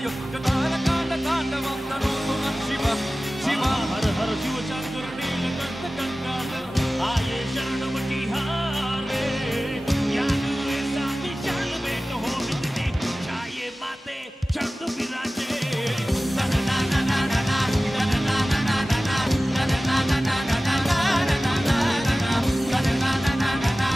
よ」「ただかんだかんだわったの」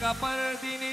का पर दिन